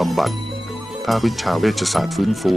บำบัด ภาควิชาเวชศาสตร์ฟื้นฟู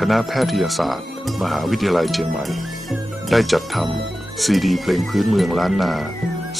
คณะแพทยศาสตร์ มหาวิทยาลัยเชียงใหม่ ได้จัดทำซีดีเพลงพื้นเมืองล้านนา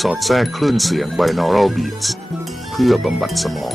สอดแทรกคลื่นเสียง binaural beats เพื่อบำบัดสมอง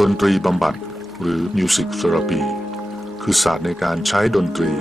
ดนตรีบำบัดหรือ Music Therapy คือศาสตร์ในการใช้ดนตรี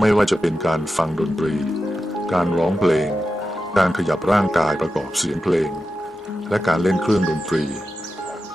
ไม่ว่าจะเป็นการฟังดนตรี การร้องเพลง การขยับร่างกายประกอบเสียงเพลง และการเล่นเครื่องดนตรี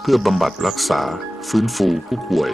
เพื่อบำบัดรักษาฟื้นฟูผู้ป่วย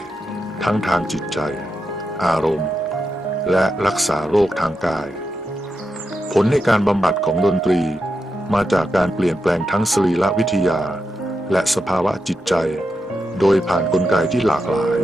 ทั้งทางจิตใจ อารมณ์ และรักษาโรคทางกาย ผลในการบำบัดของดนตรีมาจากการเปลี่ยนแปลงทั้งสรีรวิทยา และสภาวะจิตใจ โดยผ่านนกลไกที่หลากหลาย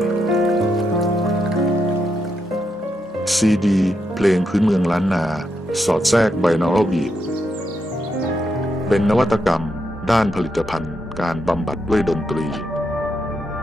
ซีดี เพลงพื้นเมืองล้านนา สอดแทรกไบนอรัลบีดเป็นนวัตกรรม ด้านผลิตภัณฑ์การบำบัดด้วยดนตรี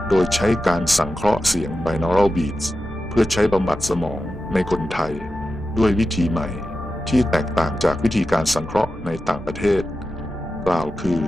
โดยใช้การสังเคราะห์เสียง binaural beats เพื่อใช้บำบัดสมองในคนไทย ด้วยวิธีใหม่ที่แตกต่างจากวิธีการสังเคราะห์ในต่างประเทศ กล่าวคือ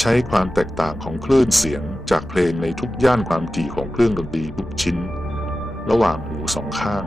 ใช้ความแตกต่างของคลื่นเสียงจากเพลงในทุกย่านความถี่ของเครื่องดนตรีทุกชิ้น ระหว่างหูสองข้าง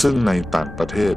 ซึ่งในต่างประเทศ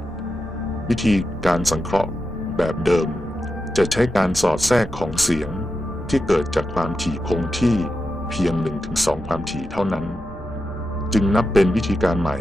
วิธีการสังเคราะห์แบบเดิม จะใช้การสอดแทรกของเสียงที่เกิดจากความถี่คงที่เพียง 1-2 ความถี่เท่านั้น จึงนับเป็นวิธีการใหม่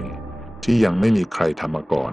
ที่ยังไม่มีใครทำมาก่อน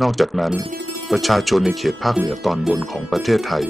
นอกจากนั้นประชาชนในเขตภาคเหนือตอนบนของประเทศไทย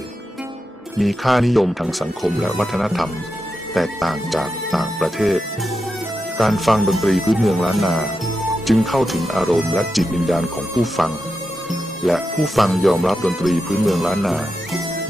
มีค่านิยมทางสังคมและวัฒนธรรม แตกต่างจากต่างประเทศ การฟังดนตรีพื้นเมืองล้านนา จึงเข้าถึงอารมณ์และจิตวิญญาณของผู้ฟัง และผู้ฟังยอมรับดนตรีพื้นเมืองล้านนา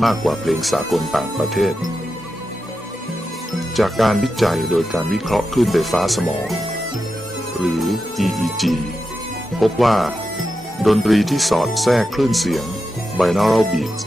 มากกว่าเพลงสากลต่างประเทศ จากการวิจัยโดยการวิเคราะห์คลื่นไฟฟ้าสมอง หรือ EEG พบว่า ดนตรีที่สอดแทรกคลื่นเสียง binaural beats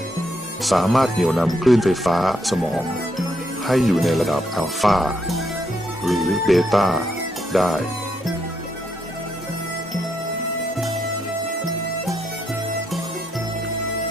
สามารถเหนี่ยวนำคลื่นไฟฟ้าสมอง ให้อยู่ในระดับอัลฟาหรือเบต้าได้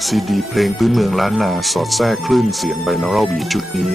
ซีดีเพลงพื้นเมืองล้านนาสอดแทรกคลื่นเสียงไบนอรัลบีชุดนี้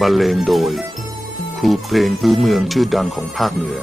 บรรเลงโดย ครูเพลงพื้นเมืองชื่อดังของภาคเหนือ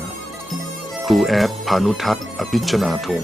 ครูแอดพานุทัศน์อภิชนาทง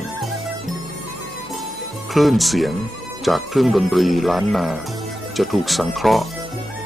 คลื่นเสียงจากเครื่องดนตรีล้านนา จะถูกสังเคราะห์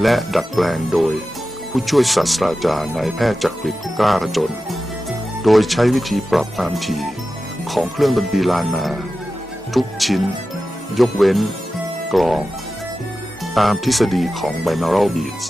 และดัดแปลงโดยผู้ช่วยศาสตราจารย์นายแพทย์จักริดกล้าระจน โดยใช้วิธีปรับความถี่ของเครื่องดนตรีล้านนา ทุกชิ้น ยกเว้น กลอง ตามทฤษฎีของ binaural beats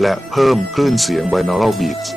และเพิ่มคลื่นเสียง binaural beats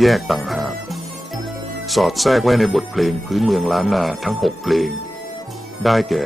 แยกต่างหาก สอดแทรกไว้ในบทเพลงพื้นเมืองล้านนาทั้ง 6 เพลง ได้แก่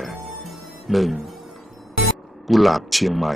1. กุหลาบเชียงใหม่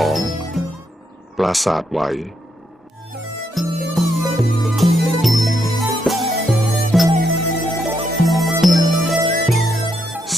2. ปราสาทไหว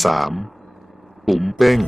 3. ปุ๋มเป้ง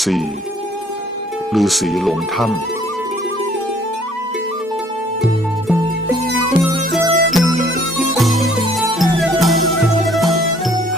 4. ลือสีหลงถ้ำ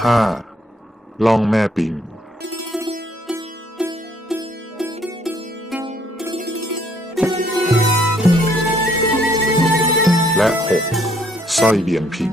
5. ล่องแม่ปิง และ 6. สร้อยเบียงพิง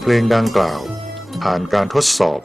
เพลงดังกล่าว ผ่านการทดสอบ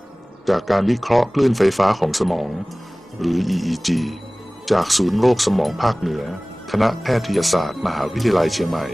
จากการวิเคราะห์คลื่นไฟฟ้าของสมอง หรือ EEG จากศูนย์โรคสมองภาคเหนือ คณะแพทยศาสตร์ มหาวิทยาลัยเชียงใหม่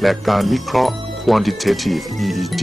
และการวิเคราะห์ quantitative EEG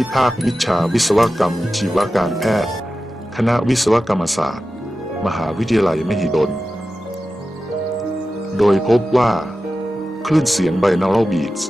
ที่ภาควิชาวิศวกรรม ชีวการแพทย์ คณะวิศวกรรมศาสตร์ มหาวิทยาลัยมหิดล โดยพบว่า คลื่นเสียง binaural beats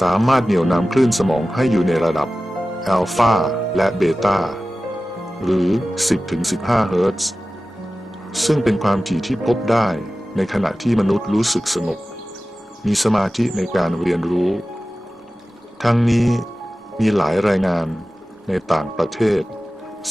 สามารถเหนี่ยวนำคลื่นสมองให้อยู่ในระดับอัลฟาและเบต้าหรือ 10-15 เฮิรตซ์ ซึ่งเป็นความถี่ที่พบได้ในขณะที่มนุษย์รู้สึกสงบ มีสมาธิในการเรียนรู้ ทั้งนี้ มีหลายรายงานในต่างประเทศ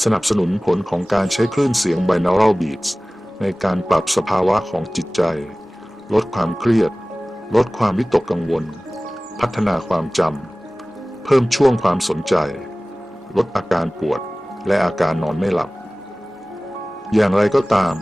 สนับสนุนผลของการใช้คลื่นเสียง binaural beats ในการปรับสภาวะของจิตใจ ลดความเครียด ลดความวิตกกังวล พัฒนาความจำ เพิ่มช่วงความสนใจ ลดอาการปวดและอาการนอนไม่หลับ อย่างไรก็ตาม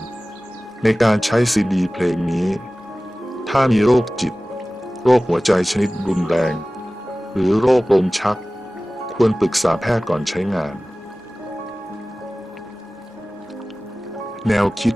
ในการใช้ซีดีเพลงนี้ ถ้ามีโรคจิต โรคหัวใจชนิดรุนแรง หรือโรคลมชัก ควรปรึกษาแพทย์ก่อนใช้งาน แนวคิด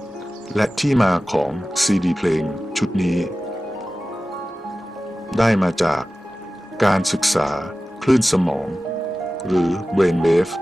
และที่มาของซีดีเพลงชุดนี้ ได้มาจากการศึกษาคลื่นสมอง หรือ brainwave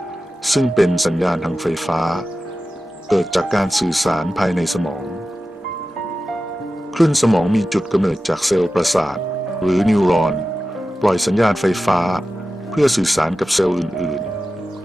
ซึ่งเป็นสัญญาณทางไฟฟ้า เกิดจากการสื่อสารภายในสมอง คลื่นสมองมีจุดกำเนิดจากเซลล์ประสาท หรือนิวรอน ปล่อยสัญญาณไฟฟ้า พื่อสื่อสารกับเซลล์อื่น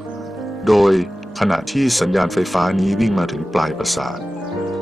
ๆ โดยขณะที่สัญญาณไฟฟ้านี้วิ่งมาถึงปลายประสาท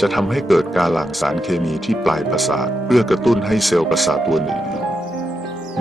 จะทำให้เกิดการหลั่งสารเคมีที่ปลายประสาท เพื่อกระตุ้นให้เซลล์ประสาทตัวหนึ่ง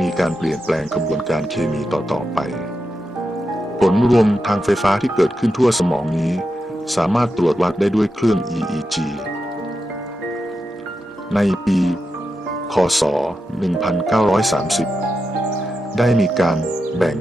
มีการเปลี่ยนแปลงกระบวนการเคมีต่อ ๆ ไป ผลรวมทางไฟฟ้าที่เกิดขึ้นทั่วสมองนี้ สามารถตรวจวัดได้ด้วยเครื่อง EEG ในปี คศ 1930 ได้มีการ แบ่ง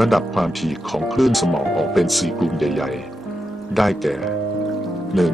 ระดับความถี่ของคลื่นสมองออกเป็น 4 กลุ่มใหญ่ ๆ ได้แก่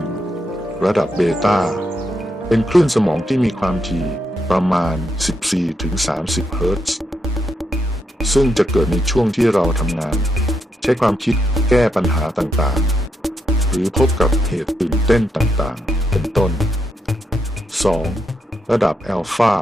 1. ระดับเบต้า เป็นคลื่นสมองที่มีความถี่ประมาณ 14-30 เฮิรตซ์ซึ่งจะเกิดในช่วงที่เราทำงาน ใช้ความคิดแก้ปัญหาต่างๆ หรือพบกับเหตุตื่นเต้นต่างๆ เป็นต้น 2. ระดับแอลฟา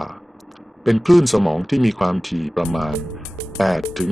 เป็นคลื่นสมองที่มีความถี่ประมาณ 8ถึง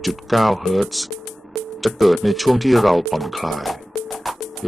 13.9 เฮิรตซ์ จะเกิดในช่วงที่เราผ่อนคลาย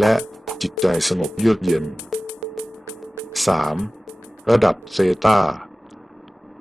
และจิตใจสงบเยือกเย็น 3. ระดับเซตา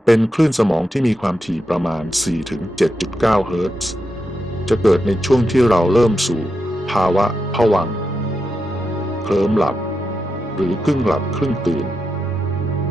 เป็นคลื่นสมองที่มีความถี่ประมาณ 4 ถึง 7.9 เฮิรตซ์ จะเกิดในช่วงที่เราเริ่มสู่ภาวะผวัง เคลิ้มหลับ หรือกึ่งหลับครึ่งตื่น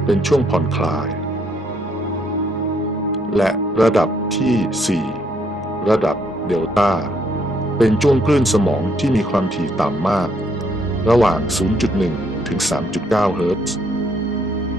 เป็นช่วงผ่อนคลาย และระดับที่ 4 ระดับเดลต้า เป็นช่วงคลื่นสมองที่มีความถี่ต่ำมาก ระหว่าง 0.1 ถึง 3.9 เฮิรตซ์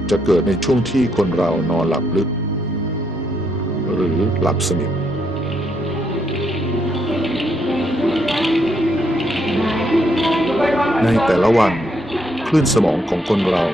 จะเกิดในช่วงที่คนเรานอนหลับลึก หรือหลับสนิทในแต่ละวันคลื่นสมองของคนเรา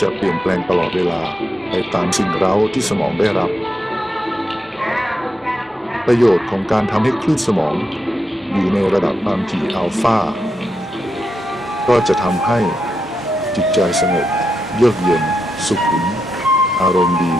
จะเปลี่ยนแปลงตลอดเวลาไปตามสิ่งเร้าที่สมองได้รับ ประโยชน์ของการทำให้คลื่นสมอง อยู่ในระดับความถี่อัลฟาก็จะทำให้จิตใจสงบ เยือกเย็น สุขุม อารมณ์ดี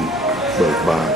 เบิกบาน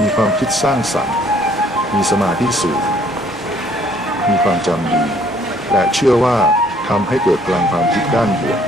มีความคิดสร้างสรรค์ มีสมาธิสูง มีความจำดี และเชื่อว่าทำให้เกิดพลังความคิดด้านบวก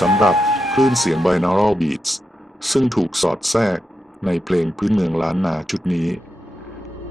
สำหรับคลื่นเสียง binaural beats ซึ่งถูกสอดแทรกในเพลงพื้นเมืองล้านนาชุดนี้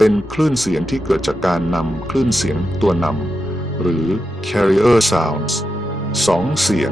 เป็นคลื่นเสียงที่เกิดจากการนำคลื่นเสียงตัวนำหรือ carrier sounds สองเสียง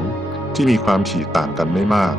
ที่มีความถี่ต่างกันไม่มาก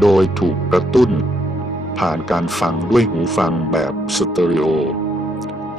โดยถูกกระตุ้น ผ่านการฟังด้วยหูฟังแบบสเตอริโอ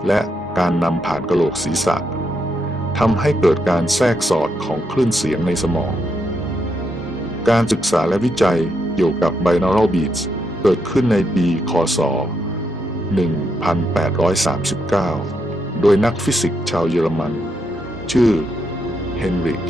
และการนำผ่านกระโหลกศีรษะทำให้เกิดการแทรกสอดของคลื่นเสียงในสมอง การศึกษาและวิจัยเกี่ยวกับ binaural beats เกิดขึ้นในปี คศ 1839 โดยนักฟิสิกส์ชาวเยอรมัน ชื่อเฮนริช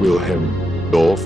วิลเฮมโดฟ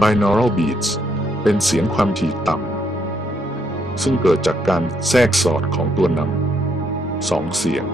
binaural beats เป็นเสียงความถี่ต่ำ ซึ่งเกิดจากการแทรกสอดของตัวนำสองเสียง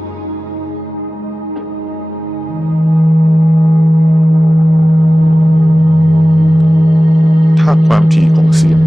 ถ้าความถี่ของเสียง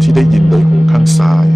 ที่ได้ยินโดยหูข้างซ้าย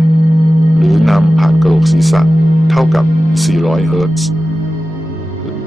หรือนำผ่านกระโหลกศีรษะเท่ากับ 400 เฮิรตซ์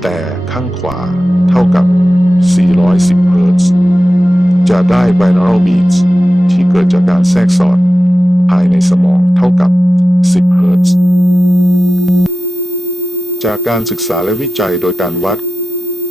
แต่ข้างขวาเท่ากับ 410 เฮิรตซ์ จะได้ binaural beats ที่เกิดจากการแทรกสอดภายในสมองเท่ากับ 10 เฮิรตซ์ จากการศึกษาและวิจัยโดยการวัด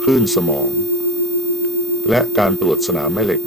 คลื่นสมอง และการตรวจสนามแม่เหล็ก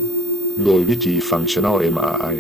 โดยวิธี functional MRI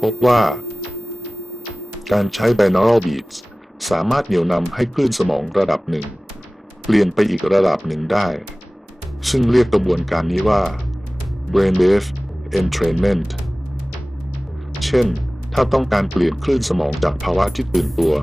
พบว่า การใช้ binaural beats สามารถเหนี่ยวนำให้คลื่นสมองระดับหนึ่ง เปลี่ยนไปอีกระดับหนึ่งได้ ซึ่งเรียกกระบวนการนี้ว่า brainwave entrainment เช่น ถ้าต้องการเปลี่ยนคลื่นสมองจากภาวะที่ตื่นตัว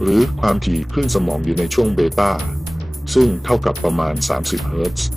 หรือความถี่คลื่นสมองอยู่ในช่วงเบต้า ซึ่งเท่ากับประมาณ 30 เฮิรตซ์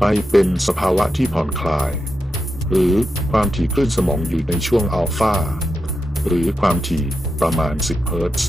ไปเป็นสภาวะที่ผ่อนคลาย หรือความถี่คลื่นสมองอยู่ในช่วงอัลฟา หรือความถี่ประมาณ 10 เฮิรตซ์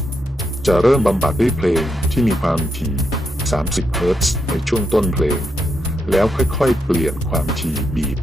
จะเริ่มบำบัดด้วยเพลงที่มีความถี่ 30 เฮิรตซ์ในช่วงต้นเพลง แล้วค่อยๆ เปลี่ยนความถี่บีบ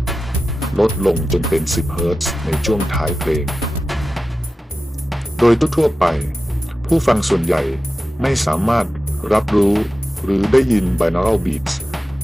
ลดลงจนเป็น 10 เฮิรตซ์ในช่วงท้ายเพลง โดยทั่วๆไป ผู้ฟังส่วนใหญ่ไม่สามารถรับรู้หรือได้ยิน binaural beats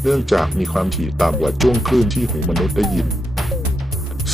เนื่องจากมีความถี่ต่ำกว่าช่วงคลื่นที่หูมนุษย์ได้ยิน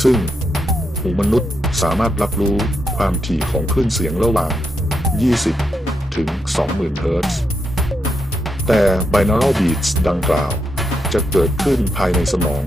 ซึ่งหูมนุษย์สามารถรับรู้ ความถี่ของคลื่นเสียงระหว่าง 20 ถึง 20,000 เฮิรตซ์ แต่ binaural beats ดังกล่าว จะเกิดขึ้นภายในสมอง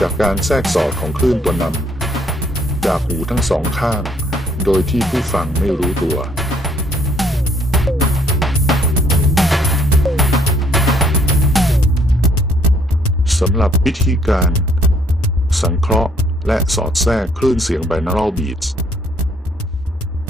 จากการแทรกสอดของคลื่นตัวนำจากหูทั้งสองข้าง โดยที่ผู้ฟังไม่รู้ตัวสำหรับวิธีการ สังเคราะห์และสอดแทรกคลื่นเสียง binaural beats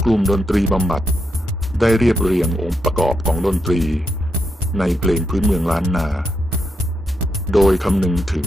กลุ่มดนตรีบำบัด ได้เรียบเรียงองค์ประกอบของดนตรี ในเพลงพื้นเมืองล้านนา โดยคำนึงถึง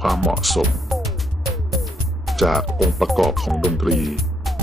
ความเหมาะสม จากองค์ประกอบของดนตรี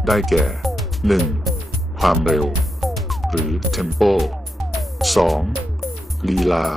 ได้แก่ 1. ความเร็ว หรือ tempo 2. ลีลา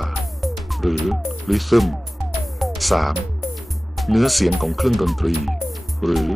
หรือ rhythm 3. เนื้อเสียงของเครื่องดนตรี หรือ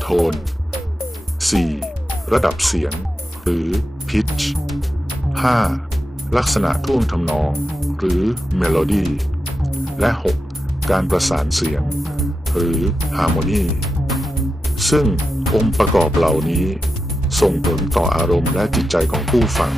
โทน 4. ระดับเสียง หรือ pitch 5. ลักษณะท่วงทำนอง หรือ melody และ 6. การประสานเสียง หรือ harmony ซึ่งองค์ประกอบเหล่านี้ ส่งผลต่ออารมณ์และจิตใจของผู้ฟัง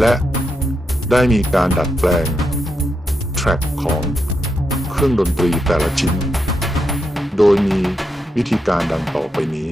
และได้มีการดัดแปลง แทร็กของเครื่องดนตรีแต่ละชิ้น โดยมี วิธีการดังต่อไปนี้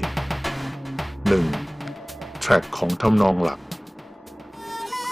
1. แทร็กของทำนองหลัก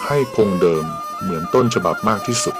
ให้คงเดิมเหมือนต้นฉบับมากที่สุด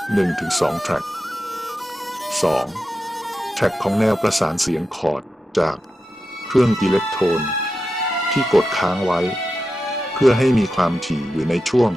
1-2 แทร็ก 2. แทร็กของแนวประสานเสียงคอร์ดจากเครื่องอิเล็กโทรนที่กดค้างไว้ เพื่อให้มีความถี่อยู่ในช่วง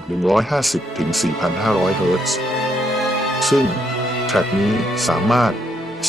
150-4,500 เฮิรตซ์ซึ่งแทร็กนี้สามารถ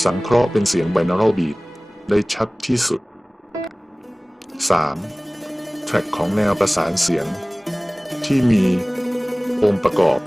สังเคราะห์เป็นเสียง binaural beat ได้ชัดที่สุด 3. แทร็กของแนวประสานเสียง ที่มีองค์ประกอบ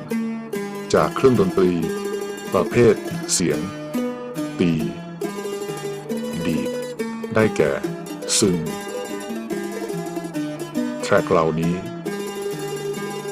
จากเครื่องดนตรี ประเภท เสียง ตี ดีด ได้แก่ ซึงแทร็กเหล่านี้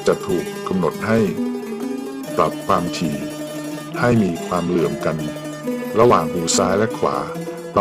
จะถูกกำหนดให้ ปรับความถี่ ให้มีความเหลื่อมกัน ระหว่างหูซ้ายและขวา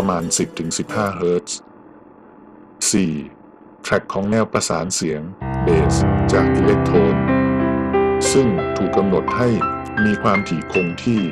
ประมาณ 10-15 เฮิรตซ์ 4. แทร็กของแนวประสานเสียงเบสจากอิเล็กโทรนซึ่งถูกกำหนดให้มีความถี่คงที่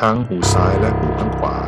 ทั้งหูซ้ายและหูข้างขวา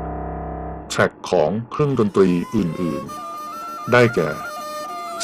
5. แทร็กของเครื่องดนตรีอื่น ๆ ได้แก่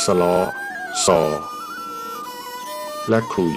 สลอซอ และคลุย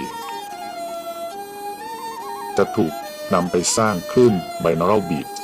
จะถูกนำไปสร้างคลื่น binaural beat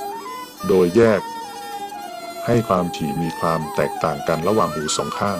โดยแยก ให้ความถี่มีความแตกต่างกันระหว่างหูสองข้าง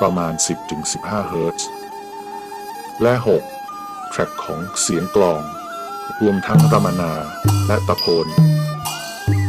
ประมาณ 10-15 เฮิรตซ์ และ 6. แทร็กของเสียงกลอง รวมทั้งรามนาและตะโพน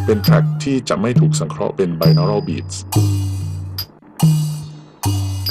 เป็นแทร็กที่จะไม่ถูกสังเคราะห์เป็น binaural beats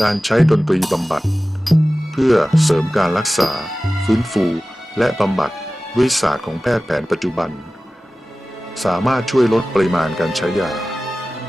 การใช้ดนตรีบำบัด เพื่อเสริมการรักษา ฟื้นฟู และบำบัดด้วยศาสตร์ของแพทย์แผนปัจจุบัน สามารถช่วยลดปริมาณการใช้ยา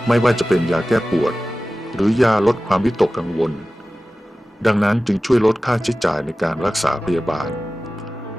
ไม่ว่าจะเป็นยาแก้ปวด หรือยาลดความวิตกกังวล ดังนั้นจึงช่วยลดค่าใช้จ่ายในการรักษาพยาบาล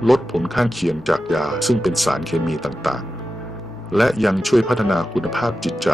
ลดผลข้างเคียงจากยาซึ่งเป็นสารเคมีต่างๆ และยังช่วยพัฒนาคุณภาพจิตใจ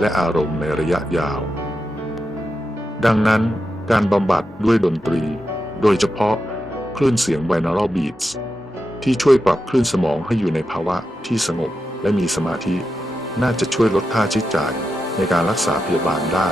และอารมณ์ในระยะยาว ดังนั้นการบำบัดด้วยดนตรี โดยเฉพาะคลื่นเสียง binaural beats ที่ช่วยปรับคลื่นสมองให้อยู่ในภาวะที่สงบ และมีสมาธิ น่าจะช่วยลดค่าใช้จ่ายในการรักษาพยาบาลได้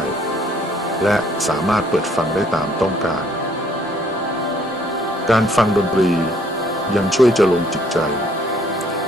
และสามารถเปิดฟังได้ตามต้องการ การฟังดนตรียังช่วยจะลงจิตใจ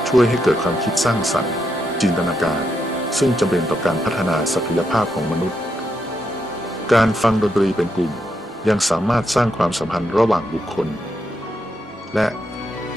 ช่วยให้เกิดความคิดสร้างสรรค์ จินตนาการ ซึ่งจำเป็นต่อการพัฒนาศักยภาพของมนุษย์ การฟังดนตรีเป็นกลุ่มยังสามารถสร้างความสัมพันธ์ระหว่างบุคคล และ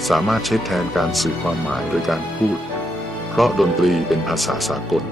สามารถใช้แทนการสื่อความหมายโดยการพูด เพราะดนตรีเป็นภาษาสากล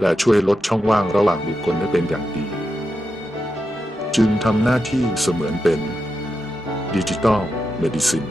และช่วยลดช่องว่างระหว่างบุคคลได้เป็นอย่างดี จึงทำหน้าที่เสมือนเป็นดิจิ t a ลเมดิซิน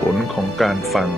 ผลของการฟัง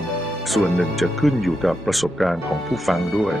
ส่วนหนึ่งจะขึ้นอยู่กับประสบการณ์ของผู้ฟังด้วย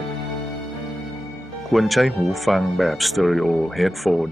ควรใช้หูฟังแบบสเตอริโอเฮดโฟน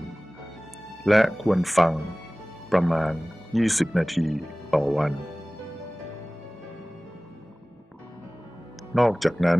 และควรฟังประมาณ 20 นาทีต่อวัน นอกจากนั้น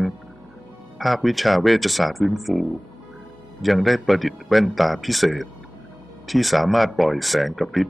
ภาควิชาเวชศาสตร์ฟื้นฟู ยังได้ประดิษฐ์แว่นตาพิเศษ ที่สามารถปล่อยแสงกระพริบ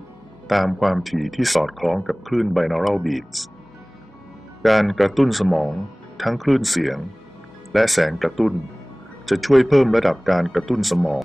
ตามความถี่ที่สอดคล้องกับคลื่นไบนอรัลบีทส์การกระตุ้นสมองทั้งคลื่นเสียง และแสงกระตุ้น จะช่วยเพิ่มระดับการกระตุ้นสมอง